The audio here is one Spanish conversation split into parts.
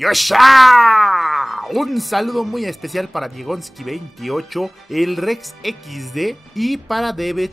¡Yosha! Un saludo muy especial para Diegonski28, el Rex XD y para Debe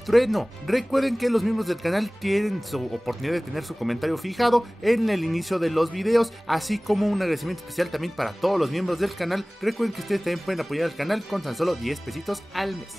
Recuerden que los miembros del canal tienen su oportunidad de tener su comentario fijado en el inicio de los videos, así como un agradecimiento especial también para todos los miembros del canal. Recuerden que ustedes también pueden apoyar al canal con tan solo 10 pesitos al mes.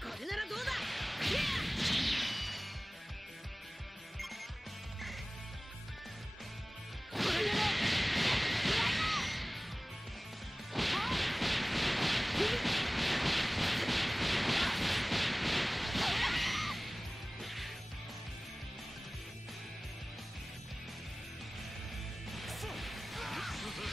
これならどうだ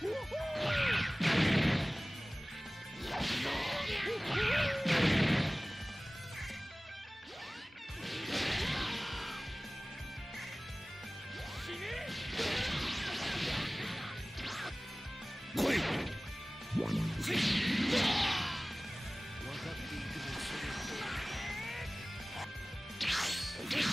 この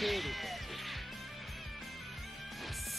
程度か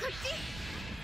こっち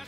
ャ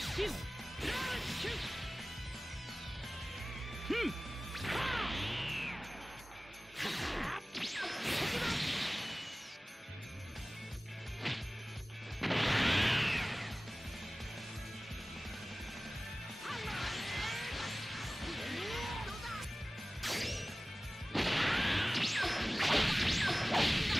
スティ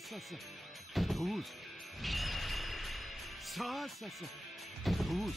ささどうぞさあささどうぞ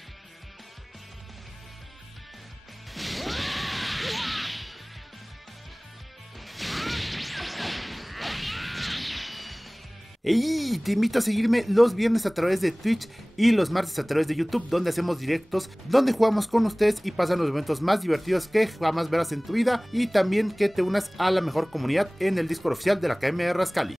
Y te invito a seguirme los viernes a través de Twitch y los martes a través de YouTube, donde hacemos directos, donde jugamos con ustedes y pasan los momentos más divertidos que jamás verás en tu vida. Y también que te unas a la mejor comunidad en el Discord oficial de la Academia de Rascali.